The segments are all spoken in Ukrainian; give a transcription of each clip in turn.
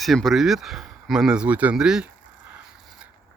Всім привіт! Мене звуть Андрій.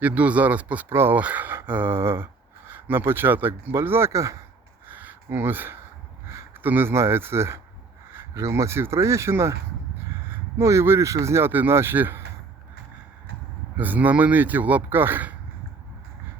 Іду зараз по справах е, на початок Бальзака. Ось. Хто не знає, це жилмасів Троєщина. Ну і вирішив зняти наші знамениті в лапках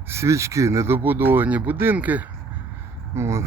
свічки, недобудовані будинки. От.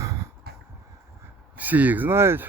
Всі їх знають.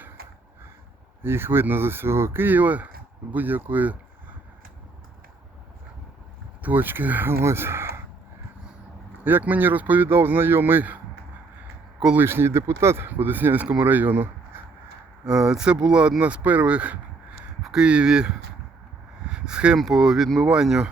Їх видно з усього Києва, будь-якої точки. Ось. Як мені розповідав знайомий колишній депутат по Деснянському району, е, це була одна з перших в Києві схем по відмиванню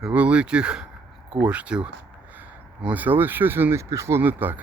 великих коштів. Ось, але щось у них пішло не так.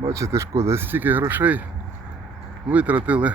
Бачите, шкода, стільки грошей витратили.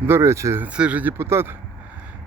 До речі, цей же депутат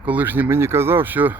колишній мені казав, що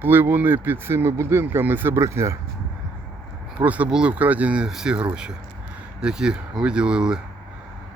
пливуни під цими будинками це брехня. Просто були вкрадені всі гроші, які виділили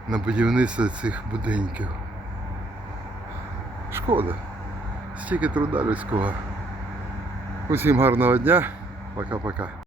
на будівництво цих будинків. Шкода. Стільки труда людського. Усім гарного дня. Пока-пока.